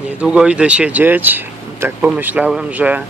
Niedługo idę siedzieć. Tak pomyślałem, że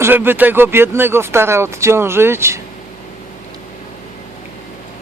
żeby tego biednego stara odciążyć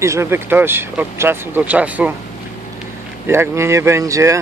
i żeby ktoś od czasu do czasu, jak mnie nie będzie,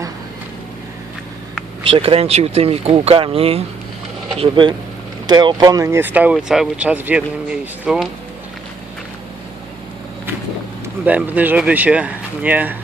przekręcił tymi kółkami, żeby te opony nie stały cały czas w jednym miejscu. Bębny, żeby się nie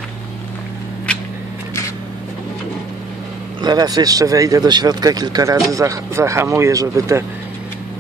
Zaraz jeszcze wejdę do środka kilka razy, zah- zahamuję, żeby te,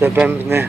te bębny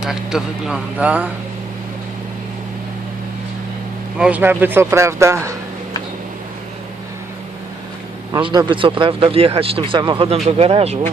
Tak to wygląda. Można by co prawda Można by co prawda wjechać tym samochodem do garażu.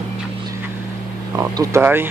O tutaj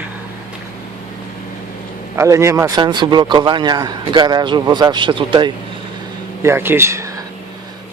ale nie ma sensu blokowania garażu, bo zawsze tutaj jakieś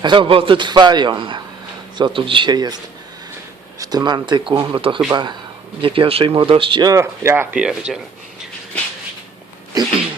roboty trwają. Co tu dzisiaj jest w tym antyku, bo to chyba nie pierwszej młodości. O, ja pierdziel.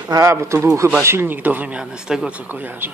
A, bo tu był chyba silnik do wymiany, z tego co kojarzę.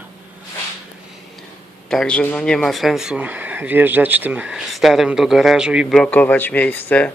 Także no nie ma sensu wjeżdżać tym starym do garażu i blokować miejsce.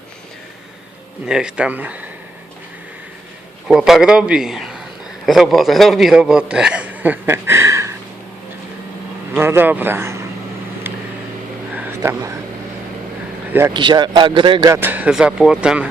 Niech tam Chłopak robi robotę, robi robotę. No dobra. Tam jakiś agregat za płotem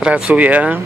pracuje.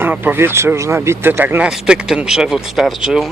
No powietrze już nabite, tak na styk ten przewód starczył.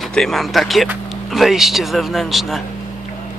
Tutaj mam takie wejście zewnętrzne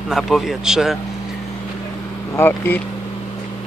na powietrze. No i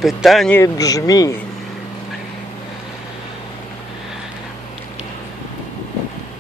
pytanie brzmi.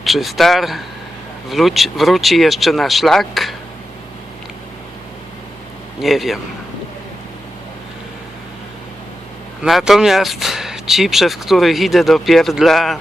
Czy Star wróci, wróci jeszcze na szlak? Nie wiem. Natomiast ci, przez których idę do pierdla,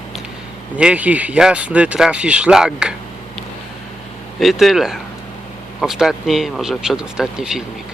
niech ich jasny trafi szlag. I tyle. Ostatni, może przedostatni filmik.